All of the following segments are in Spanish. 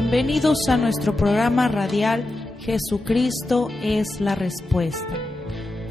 Bienvenidos a nuestro programa radial Jesucristo es la respuesta.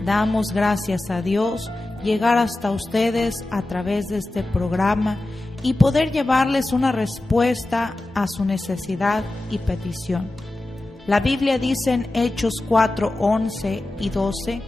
Damos gracias a Dios llegar hasta ustedes a través de este programa y poder llevarles una respuesta a su necesidad y petición. La Biblia dice en Hechos 4, 11 y 12,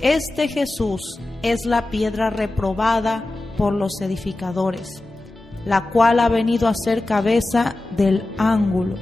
Este Jesús es la piedra reprobada por los edificadores, la cual ha venido a ser cabeza del ángulo,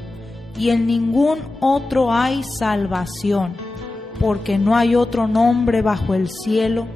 y en ningún otro hay salvación, porque no hay otro nombre bajo el cielo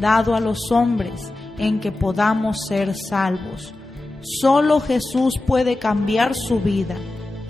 dado a los hombres en que podamos ser salvos. Solo Jesús puede cambiar su vida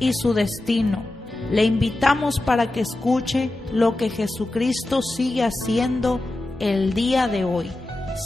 y su destino. Le invitamos para que escuche lo que Jesucristo sigue haciendo el día de hoy,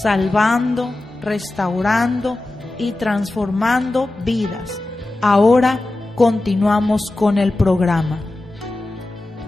salvando, restaurando y transformando vidas. Ahora continuamos con el programa.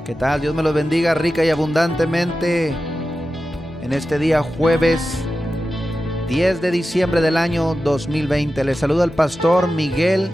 ¿Qué tal? Dios me los bendiga rica y abundantemente en este día jueves 10 de diciembre del año 2020. Le saluda el pastor Miguel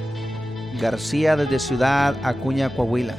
García desde Ciudad Acuña, Coahuila.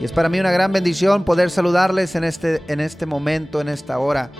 Y es para mí una gran bendición poder saludarles en este, en este momento, en esta hora.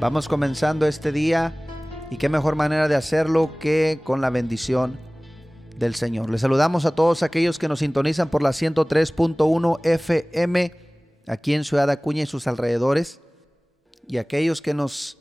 Vamos comenzando este día y qué mejor manera de hacerlo que con la bendición del Señor. Les saludamos a todos aquellos que nos sintonizan por la 103.1 FM aquí en Ciudad Acuña y sus alrededores y aquellos que nos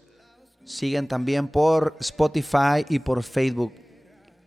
siguen también por Spotify y por Facebook.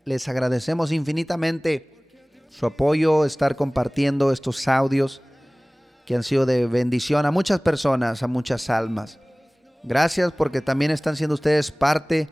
Les agradecemos infinitamente su apoyo, estar compartiendo estos audios que han sido de bendición a muchas personas, a muchas almas. Gracias porque también están siendo ustedes parte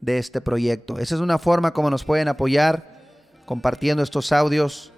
de este proyecto. Esa es una forma como nos pueden apoyar compartiendo estos audios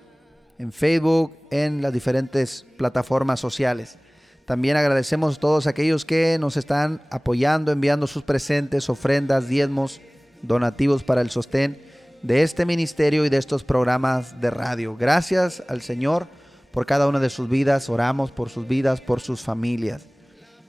en Facebook, en las diferentes plataformas sociales. También agradecemos a todos aquellos que nos están apoyando, enviando sus presentes, ofrendas, diezmos, donativos para el sostén de este ministerio y de estos programas de radio. Gracias al Señor por cada una de sus vidas. Oramos por sus vidas, por sus familias.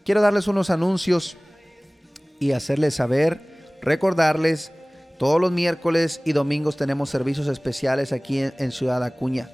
Quiero darles unos anuncios y hacerles saber, recordarles, todos los miércoles y domingos tenemos servicios especiales aquí en, Ciudad Acuña.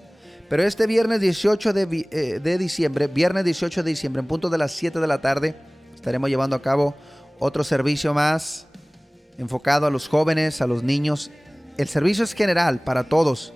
Pero este viernes 18 eh, de, diciembre, viernes 18 de diciembre, en punto de las 7 de la tarde, estaremos llevando a cabo otro servicio más enfocado a los jóvenes, a los niños. El servicio es general para todos.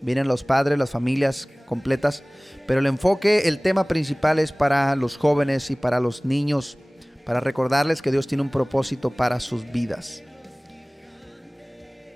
Vienen los padres, las familias completas, pero el enfoque, el tema principal es para los jóvenes y para los niños, para recordarles que Dios tiene un propósito para sus vidas.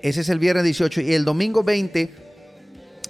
Ese es el viernes 18 y el domingo 20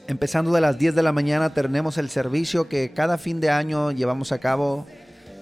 Empezando de las 10 de la mañana tenemos el servicio que cada fin de año llevamos a cabo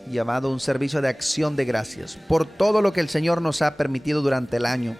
llamado un servicio de acción de gracias por todo lo que el Señor nos ha permitido durante el año.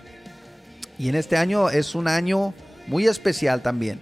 Y en este año es un año muy especial también,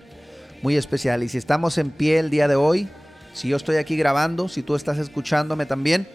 muy especial. Y si estamos en pie el día de hoy, si yo estoy aquí grabando, si tú estás escuchándome también,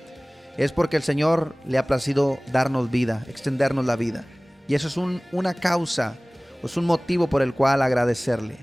es porque el Señor le ha placido darnos vida, extendernos la vida. Y eso es una causa, es un motivo por el cual agradecerle.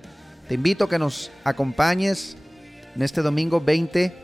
Te invito a que nos acompañes en este domingo 20.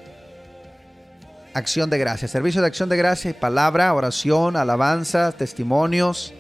Acción de gracia, servicio de acción de gracia, palabra, oración, alabanza, testimonios.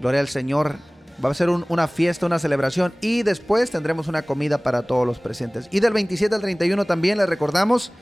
Gloria al Señor. Va a ser una fiesta, una celebración y después tendremos una comida para todos los presentes. Y del 27 al 31 también les recordamos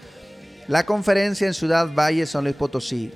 la conferencia en Ciudad Valle, San Luis Potosí.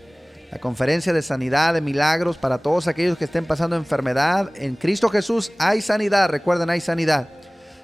La conferencia de sanidad, de milagros para todos aquellos que estén pasando enfermedad. En Cristo Jesús hay sanidad, recuerden, hay sanidad.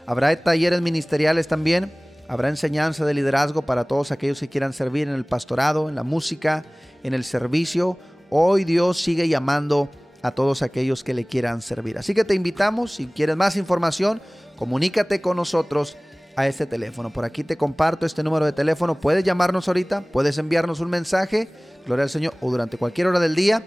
Habrá talleres ministeriales también. Habrá enseñanza de liderazgo para todos aquellos que quieran servir en el pastorado, en la música, en el servicio. Hoy Dios sigue llamando a todos aquellos que le quieran servir. Así que te invitamos, si quieres más información, comunícate con nosotros a este teléfono. Por aquí te comparto este número de teléfono. Puedes llamarnos ahorita, puedes enviarnos un mensaje, gloria al Señor, o durante cualquier hora del día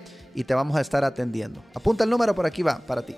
y te vamos a estar atendiendo. Apunta el número por aquí va, para ti.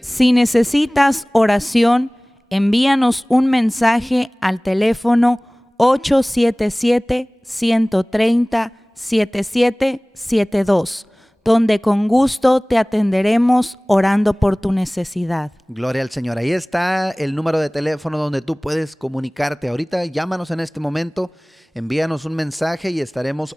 Si necesitas oración, envíanos un mensaje al teléfono 877-130-7772, donde con gusto te atenderemos orando por tu necesidad. Gloria al Señor. Ahí está el número de teléfono donde tú puedes comunicarte. Ahorita llámanos en este momento, envíanos un mensaje y estaremos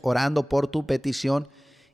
orando por tu petición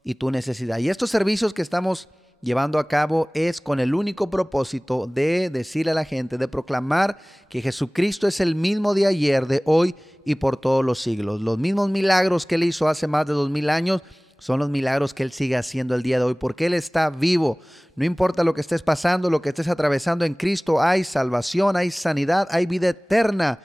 y tu necesidad. Y estos servicios que estamos llevando a cabo es con el único propósito de decirle a la gente, de proclamar que Jesucristo es el mismo de ayer, de hoy y por todos los siglos. Los mismos milagros que él hizo hace más de dos mil años son los milagros que Él sigue haciendo el día de hoy, porque Él está vivo. No importa lo que estés pasando, lo que estés atravesando en Cristo, hay salvación, hay sanidad, hay vida eterna.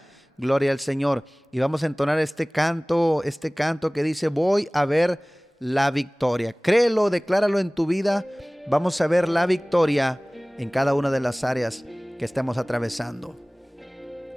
Gloria al Señor. Y vamos a entonar este canto, este canto que dice, voy a ver la victoria. Créelo, decláralo en tu vida. Vamos a ver la victoria en cada una de las áreas que estemos atravesando.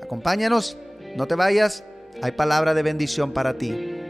Acompáñanos, no te vayas. Hay palabra de bendición para ti.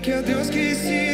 Porque a Dios que sirvo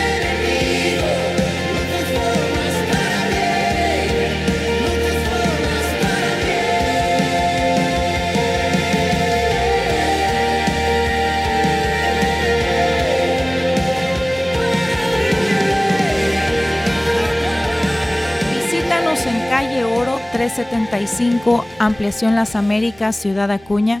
375, Ampliación Las Américas, Ciudad Acuña.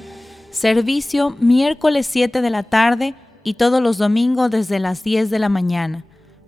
Servicio miércoles 7 de la tarde y todos los domingos desde las 10 de la mañana.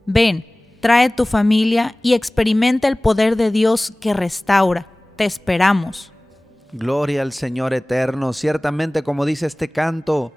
Ven, trae tu familia y experimenta el poder de Dios que restaura. Te esperamos. Gloria al Señor eterno. Ciertamente, como dice este canto,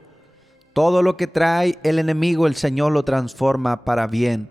todo lo que trae el enemigo, el Señor lo transforma para bien.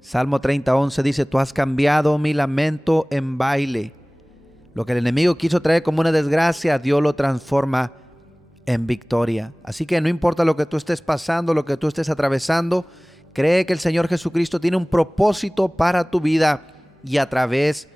Salmo 30, 11 dice, tú has cambiado mi lamento en baile. Lo que el enemigo quiso traer como una desgracia, Dios lo transforma en victoria. Así que no importa lo que tú estés pasando, lo que tú estés atravesando, cree que el Señor Jesucristo tiene un propósito para tu vida y a través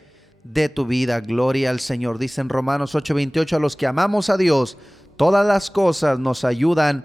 de tu vida. Gloria al Señor. Dice en Romanos 8:28, a los que amamos a Dios, todas las cosas nos ayudan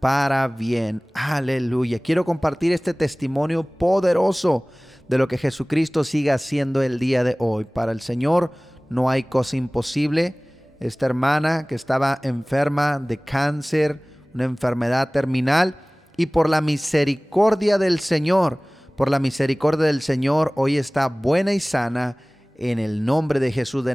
para bien. Aleluya. Quiero compartir este testimonio poderoso de lo que Jesucristo sigue haciendo el día de hoy. Para el Señor no hay cosa imposible esta hermana que estaba enferma de cáncer, una enfermedad terminal, y por la misericordia del Señor, por la misericordia del Señor, hoy está buena y sana en el nombre de Jesús de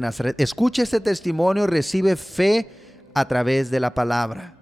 Nazaret. Escuche este testimonio y recibe fe a través de la palabra.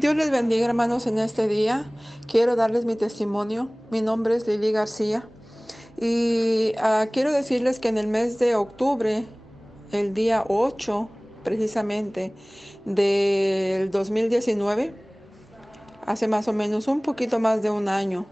Dios les bendiga hermanos en este día. Quiero darles mi testimonio. Mi nombre es Lili García y ah, quiero decirles que en el mes de octubre, el día 8 precisamente del 2019, hace más o menos un poquito más de un año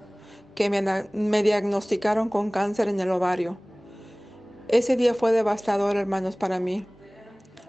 que me, me diagnosticaron con cáncer en el ovario. Ese día fue devastador, hermanos, para mí.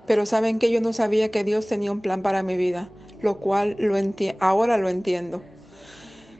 Pero saben que yo no sabía que Dios tenía un plan para mi vida, lo cual lo ahora lo entiendo.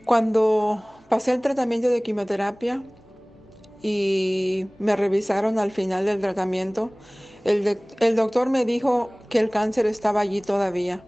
Cuando pasé el tratamiento de quimioterapia y me revisaron al final del tratamiento, el, doctor me dijo que el cáncer estaba allí todavía.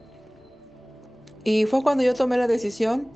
Y fue cuando yo tomé la decisión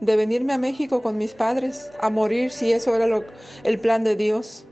de venirme a México con mis padres, a morir si eso era el plan de Dios.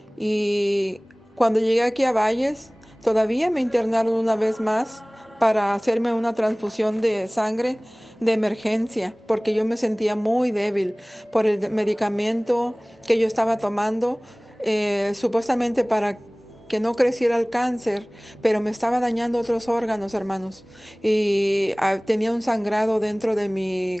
Y cuando llegué aquí a Valles, todavía me internaron una vez más para hacerme una transfusión de sangre de emergencia, porque yo me sentía muy débil por el medicamento que yo estaba tomando, eh, supuestamente para que no creciera el cáncer, pero me estaba dañando otros órganos, hermanos. Y ah, tenía un sangrado dentro de mi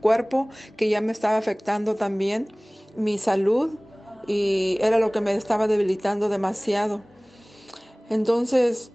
cuerpo que ya me estaba afectando también mi salud y era lo que me estaba debilitando demasiado. Entonces,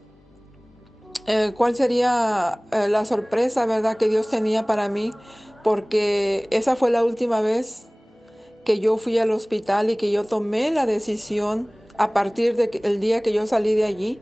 eh, ¿cuál sería eh, la sorpresa, verdad, que Dios tenía para mí? Porque esa fue la última vez que yo fui al hospital y que yo tomé la decisión a partir del día que yo salí de allí,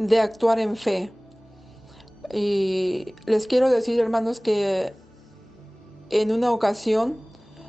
de actuar en fe. Y les quiero decir, hermanos, que en una ocasión,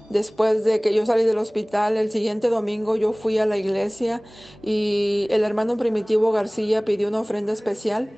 después de que yo salí del hospital, el siguiente domingo yo fui a la iglesia y el hermano Primitivo García pidió una ofrenda especial.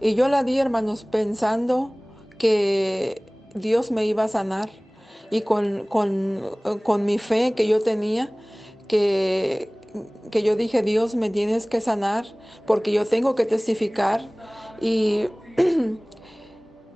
Y yo la di, hermanos, pensando que Dios me iba a sanar. Y con, con mi fe que yo tenía, que, que yo dije, Dios, me tienes que sanar porque yo tengo que testificar. Y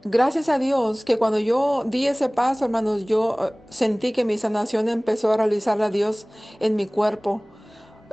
gracias a Dios que cuando yo di ese paso, hermanos, yo eh, sentí que mi sanación empezó a realizar a Dios en mi cuerpo.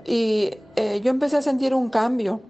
Y eh, yo empecé a sentir un cambio.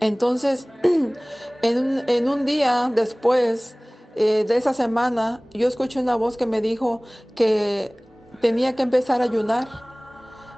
Entonces, en, un, día después eh, de esa semana, yo escuché una voz que me dijo que tenía que empezar a ayunar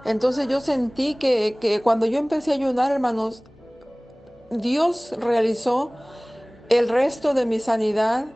entonces yo sentí que, cuando yo empecé a ayunar, hermanos, Dios realizó el resto de mi sanidad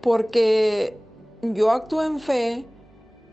porque yo actué en fe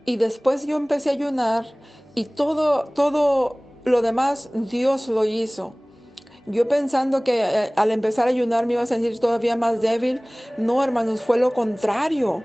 y después yo empecé a ayunar y todo, todo lo demás Dios lo hizo. Yo pensando que eh, al empezar a ayunar me iba a sentir todavía más débil. No, hermanos, fue lo contrario.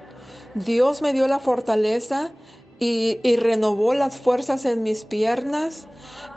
Dios me dio la fortaleza y, renovó las fuerzas en mis piernas,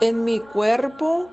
en mi cuerpo.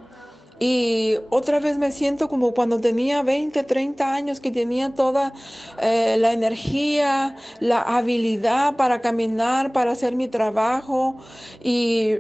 Y otra vez me siento como cuando tenía 20, 30 años, que tenía toda eh, la energía, la habilidad para caminar, para hacer mi trabajo. Y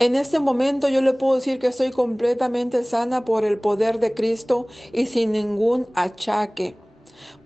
en este momento yo le puedo decir que estoy completamente sana por el poder de Cristo y sin ningún achaque.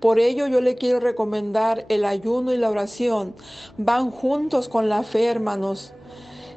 Por ello yo le quiero recomendar el ayuno y la oración. Van juntos con la fe, hermanos.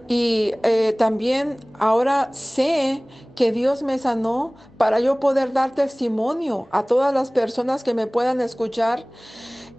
Y eh, también ahora sé que Dios me sanó para yo poder dar testimonio a todas las personas que me puedan escuchar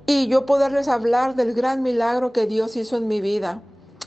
y yo poderles hablar del gran milagro que Dios hizo en mi vida.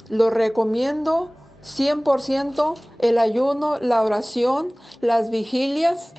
Lo recomiendo 100% el ayuno, la oración, las vigilias.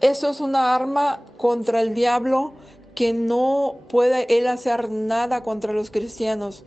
Eso es una arma contra el diablo que no puede él hacer nada contra los cristianos.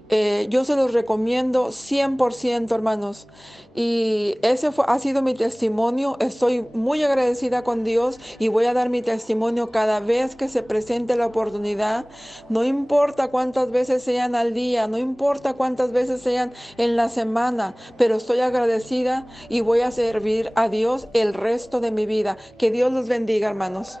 Eh, yo se los recomiendo 100%, hermanos. Y ese ha sido mi testimonio. Estoy muy agradecida con Dios y voy a dar mi testimonio cada vez que se presente la oportunidad. No importa cuántas veces sean al día, no importa cuántas veces sean en la semana, pero estoy agradecida y voy a servir a Dios el resto de mi vida. Que Dios los bendiga, hermanos.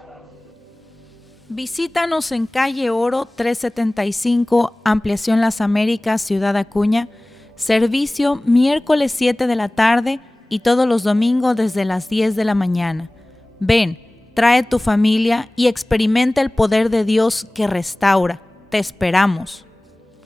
Visítanos en calle Oro 375, Ampliación Las Américas, Ciudad Acuña. Servicio miércoles 7 de la tarde y todos los domingos desde las 10 de la mañana. Ven, trae tu familia y experimenta el poder de Dios que restaura. Te esperamos.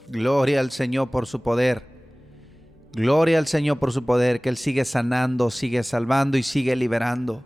Gloria al Señor por su poder. Gloria al Señor por su poder, que Él sigue sanando, sigue salvando y sigue liberando.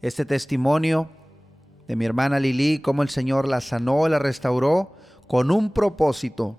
Este testimonio de mi hermana Lili, cómo el Señor la sanó, la restauró con un propósito,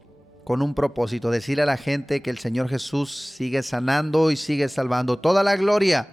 con un propósito, decirle a la gente que el Señor Jesús sigue sanando y sigue salvando. Toda la gloria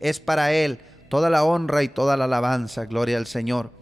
es para Él, toda la honra y toda la alabanza, gloria al Señor.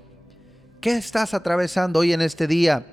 ¿Qué estás atravesando hoy en este día?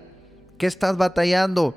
¿Qué estás batallando?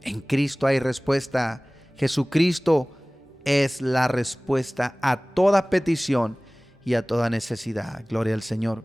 En Cristo hay respuesta. Jesucristo es la respuesta a toda petición y a toda necesidad. Gloria al Señor.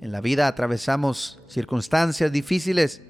En la vida atravesamos circunstancias difíciles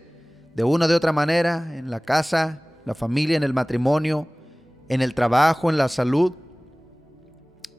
de una o de otra manera, en la casa, la familia, en el matrimonio, en el trabajo, en la salud.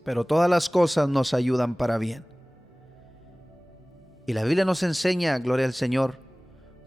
Pero todas las cosas nos ayudan para bien. Y la Biblia nos enseña, gloria al Señor,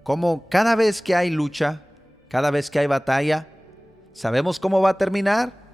cómo cada vez que hay lucha, cada vez que hay batalla, sabemos cómo va a terminar.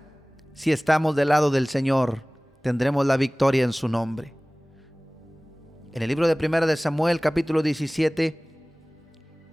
Si estamos del lado del Señor, tendremos la victoria en su nombre. En el libro de Primera de Samuel, capítulo 17,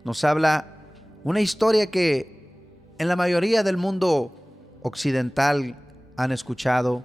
nos habla una historia que en la mayoría del mundo occidental han escuchado.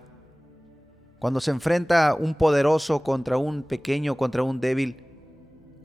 Cuando se enfrenta un poderoso contra un pequeño, contra un débil,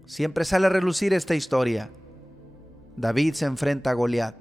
siempre sale a relucir esta historia. David se enfrenta a Goliat.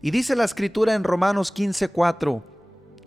Y dice la escritura en Romanos 15:4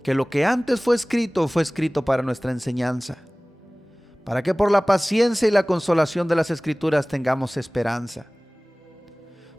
que lo que antes fue escrito fue escrito para nuestra enseñanza para que por la paciencia y la consolación de las escrituras tengamos esperanza.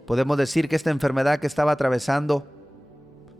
Podemos decir que esta enfermedad que estaba atravesando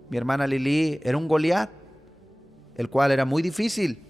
mi hermana Lili era un Goliat, el cual era muy difícil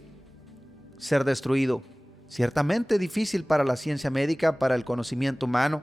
ser destruido. Ciertamente difícil para la ciencia médica, para el conocimiento humano.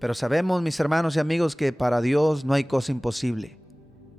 Pero sabemos, mis hermanos y amigos, que para Dios no hay cosa imposible.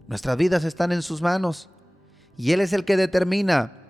Nuestras vidas están en sus manos y Él es el que determina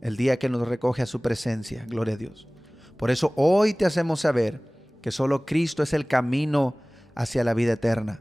el día que nos recoge a su presencia. Gloria a Dios. Por eso hoy te hacemos saber que solo Cristo es el camino hacia la vida eterna.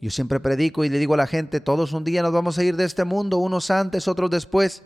Yo siempre predico y le digo a la gente, todos un día nos vamos a ir de este mundo, unos antes, otros después.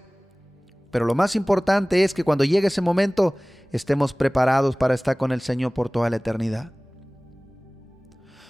Pero lo más importante es que cuando llegue ese momento estemos preparados para estar con el Señor por toda la eternidad.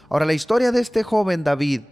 Ahora la historia de este joven David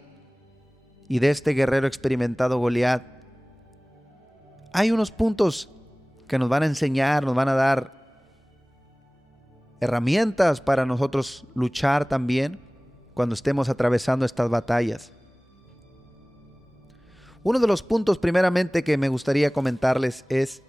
y de este guerrero experimentado Goliat hay unos puntos que nos van a enseñar, nos van a dar herramientas para nosotros luchar también cuando estemos atravesando estas batallas. Uno de los puntos primeramente que me gustaría comentarles es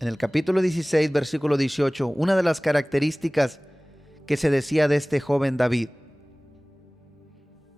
en el capítulo 16, versículo 18, una de las características que se decía de este joven David.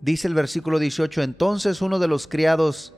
Dice el versículo 18, entonces uno de los criados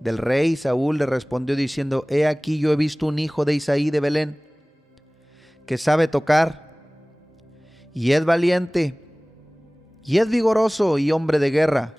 del rey Saúl le respondió diciendo, He aquí yo he visto un hijo de Isaí de Belén, que sabe tocar, y es valiente, y es vigoroso y hombre de guerra,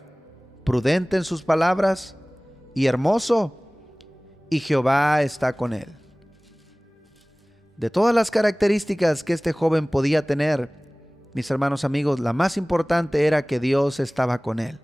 prudente en sus palabras, y hermoso, y Jehová está con él. De todas las características que este joven podía tener, mis hermanos amigos, la más importante era que Dios estaba con él.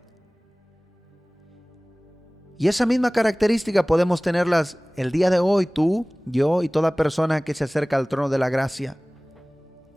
Y esa misma característica podemos tenerlas el día de hoy, tú, yo y toda persona que se acerca al trono de la gracia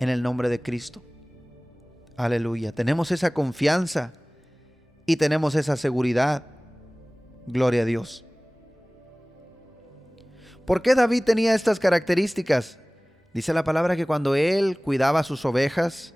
en el nombre de Cristo. Aleluya. Tenemos esa confianza y tenemos esa seguridad. Gloria a Dios. ¿Por qué David tenía estas características? Dice la palabra que cuando él cuidaba sus ovejas,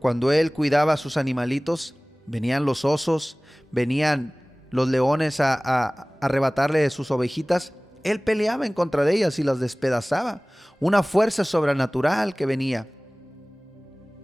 cuando él cuidaba sus animalitos, venían los osos, venían los leones a, arrebatarle sus ovejitas, él peleaba en contra de ellas y las despedazaba. Una fuerza sobrenatural que venía.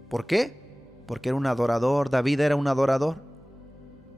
¿Por qué? Porque era un adorador, David era un adorador.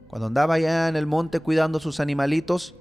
Cuando andaba allá en el monte cuidando sus animalitos,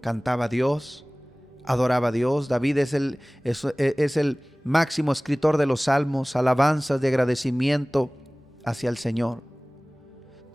cantaba a Dios, adoraba a Dios. David es el, es, es el máximo escritor de los salmos, alabanzas de agradecimiento hacia el Señor.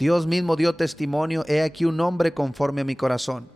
Dios mismo dio testimonio, he aquí un hombre conforme a mi corazón.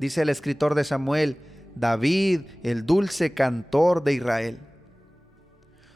Dice el escritor de Samuel, David, el dulce cantor de Israel.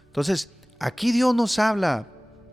Entonces, aquí Dios nos habla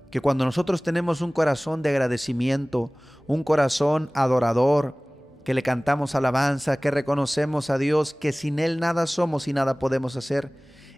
que cuando nosotros tenemos un corazón de agradecimiento, un corazón adorador, que le cantamos alabanza, que reconocemos a Dios, que sin Él nada somos y nada podemos hacer,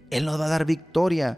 Él nos va a dar victoria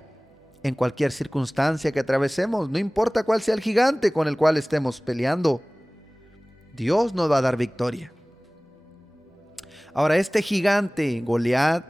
en cualquier circunstancia que atravesemos, no importa cuál sea el gigante con el cual estemos peleando, Dios nos va a dar victoria. Ahora, este gigante, Goliat,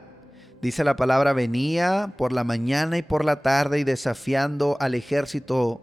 dice la palabra, venía por la mañana y por la tarde y desafiando al ejército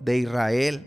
de Israel.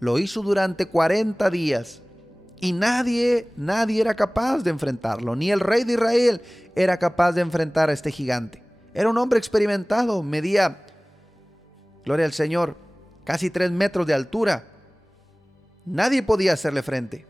Lo hizo durante 40 días y nadie, nadie era capaz de enfrentarlo. Ni el rey de Israel era capaz de enfrentar a este gigante. Era un hombre experimentado, medía, gloria al Señor, casi tres metros de altura. Nadie podía hacerle frente.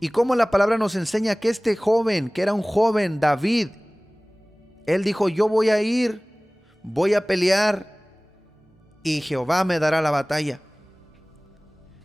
Y como la palabra nos enseña que este joven, que era un joven David, él dijo, yo voy a ir, voy a pelear y Jehová me dará la batalla.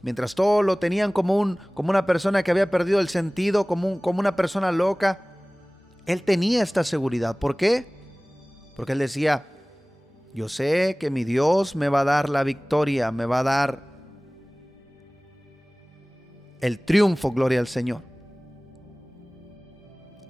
Mientras todos lo tenían como, un, como una persona que había perdido el sentido, como, como una persona loca, él tenía esta seguridad. ¿Por qué? Porque él decía, yo sé que mi Dios me va a dar la victoria, me va a dar el triunfo, gloria al Señor.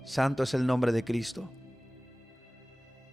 Santo es el nombre de Cristo.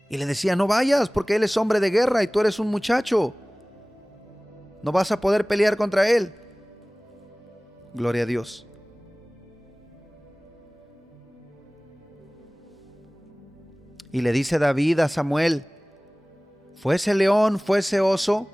Y le decía, no vayas porque Él es hombre de guerra y tú eres un muchacho. No vas a poder pelear contra Él. Gloria a Dios. Y le dice David a Samuel, fuese león, fuese oso,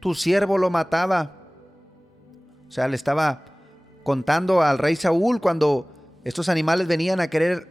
tu siervo lo mataba. O sea, le estaba contando al rey Saúl cuando estos animales venían a querer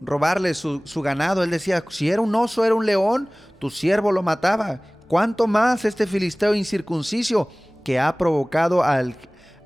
robarle su, ganado. Él decía, si era un oso, era un león, tu siervo lo mataba. ¿Cuánto más este filisteo incircunciso que ha provocado al,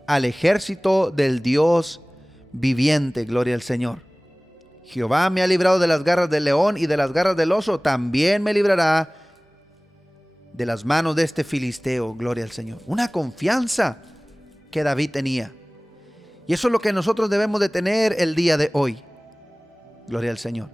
al ejército del Dios viviente? Gloria al Señor. Jehová me ha librado de las garras del león y de las garras del oso, también me librará de las manos de este filisteo. Gloria al Señor. Una confianza que David tenía. Y eso es lo que nosotros debemos de tener el día de hoy. Gloria al Señor.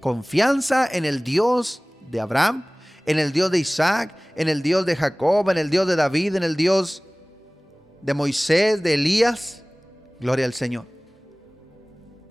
Confianza en el Dios de Abraham, en el Dios de Isaac, en el Dios de Jacob, en el Dios de David, en el Dios de Moisés, de Elías. Gloria al Señor.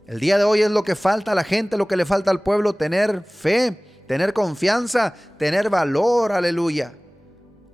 El día de hoy es lo que falta a la gente, lo que le falta al pueblo, tener fe, tener confianza, tener valor, aleluya.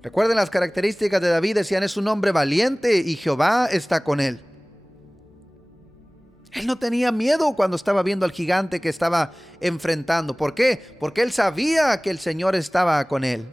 Recuerden las características de David, decían es un hombre valiente y Jehová está con él. Él no tenía miedo cuando estaba viendo al gigante que estaba enfrentando. ¿Por qué? Porque él sabía que el Señor estaba con él.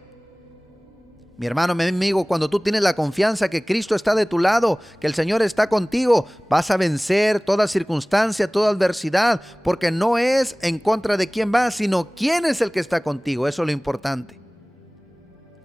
Mi hermano, mi amigo, cuando tú tienes la confianza que Cristo está de tu lado, que el Señor está contigo, vas a vencer toda circunstancia, toda adversidad, porque no es en contra de quién va, sino quién es el que está contigo. Eso es lo importante.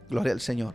Gloria al Señor.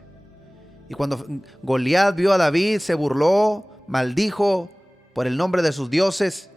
Y cuando Goliat vio a David, se burló, maldijo por el nombre de sus dioses,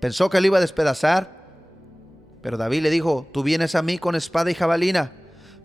Pensó que le iba a despedazar. Pero David le dijo, tú vienes a mí con espada y jabalina,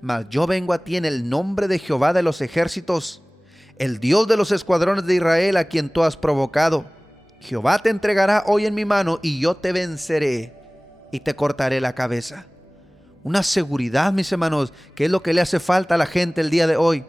mas yo vengo a ti en el nombre de Jehová de los ejércitos, el Dios de los escuadrones de Israel a quien tú has provocado. Jehová te entregará hoy en mi mano y yo te venceré y te cortaré la cabeza. Una seguridad, mis hermanos, que es lo que le hace falta a la gente el día de hoy.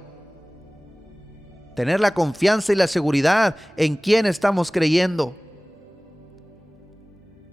Tener la confianza y la seguridad en quién estamos creyendo.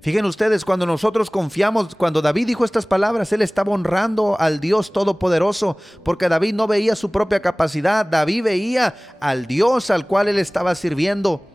Fíjense ustedes, cuando nosotros confiamos, cuando David dijo estas palabras, él estaba honrando al Dios Todopoderoso, porque David no veía su propia capacidad, David veía al Dios al cual él estaba sirviendo.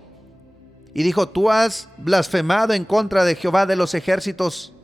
Y dijo, tú has blasfemado en contra de Jehová de los ejércitos.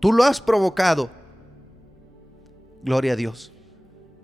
Tú lo has provocado. Gloria a Dios.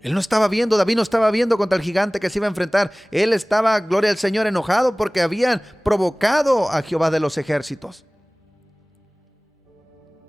Él no estaba viendo, David no estaba viendo contra el gigante que se iba a enfrentar. Él estaba, gloria al Señor, enojado porque habían provocado a Jehová de los ejércitos.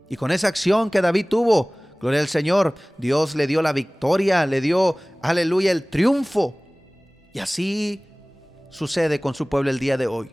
Y con esa acción que David tuvo, gloria al Señor, Dios le dio la victoria, le dio, aleluya, el triunfo. Y así sucede con su pueblo el día de hoy.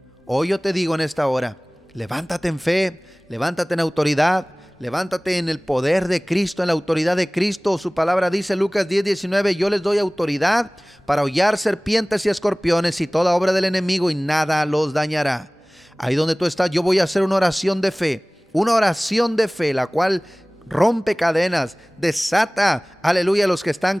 Hoy yo te digo en esta hora, levántate en fe, levántate en autoridad, Levántate en el poder de Cristo, en la autoridad de Cristo. Su palabra dice Lucas 10, 19, yo les doy autoridad para hollar serpientes y escorpiones y toda obra del enemigo y nada los dañará. Ahí donde tú estás, yo voy a hacer una oración de fe. Una oración de fe, la cual rompe cadenas, desata, aleluya, a los que están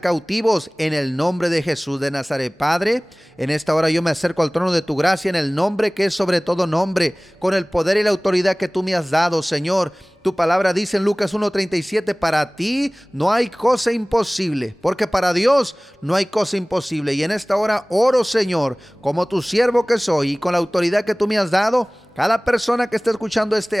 cautivos en el nombre de Jesús de Nazaret. Padre, en esta hora yo me acerco al trono de tu gracia en el nombre que es sobre todo nombre, con el poder y la autoridad que tú me has dado, Señor. Tu palabra dice en Lucas 1.37, para ti no hay cosa imposible, porque para Dios no hay cosa imposible. Y en esta hora oro, Señor, como tu siervo que soy y con la autoridad que tú me has dado, cada persona que esté escuchando este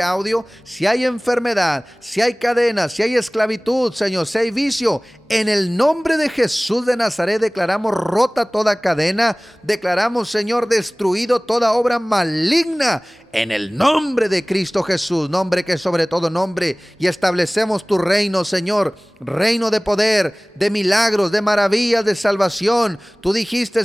audio, si hay enfermedad, si hay cadenas, si hay esclavitud, Señor, si hay vicio, en el nombre de Jesús de Nazaret declaramos rota toda cadena, declaramos, Señor, destruido toda obra maligna en el nombre de Cristo Jesús, nombre que sobre todo nombre, y establecemos tu reino, Señor, reino de poder, de milagros, de maravillas, de salvación. Tú dijiste,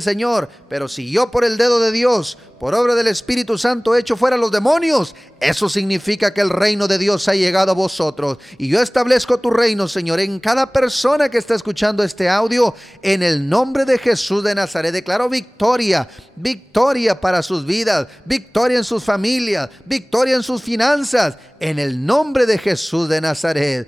Señor, pero si yo por el dedo de Dios por obra del Espíritu Santo hecho fuera los demonios, eso significa que el reino de Dios ha llegado a vosotros. Y yo establezco tu reino, Señor, en cada persona que está escuchando este audio. En el nombre de Jesús de Nazaret declaro victoria, victoria para sus vidas, victoria en sus familias, victoria en sus finanzas. En el nombre de Jesús de Nazaret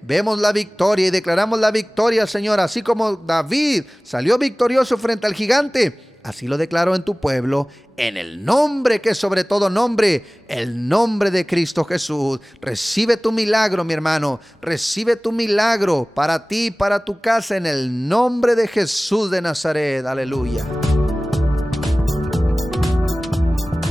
vemos la victoria y declaramos la victoria, Señor, así como David salió victorioso frente al gigante Así lo declaro en tu pueblo, en el nombre que sobre todo nombre, el nombre de Cristo Jesús. Recibe tu milagro, mi hermano. Recibe tu milagro para ti, para tu casa, en el nombre de Jesús de Nazaret. Aleluya.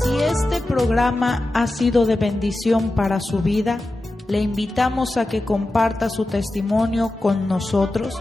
Si este programa ha sido de bendición para su vida, le invitamos a que comparta su testimonio con nosotros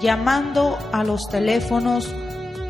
llamando a los teléfonos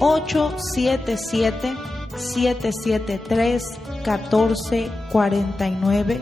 877-773-1449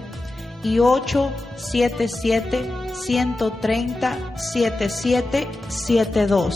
y 877-130-7772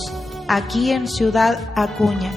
aquí en Ciudad Acuña,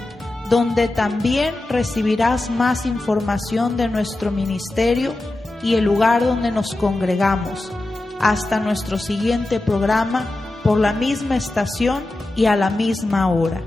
donde también recibirás más información de nuestro ministerio y el lugar donde nos congregamos. Hasta nuestro siguiente programa por la misma estación y a la misma hora.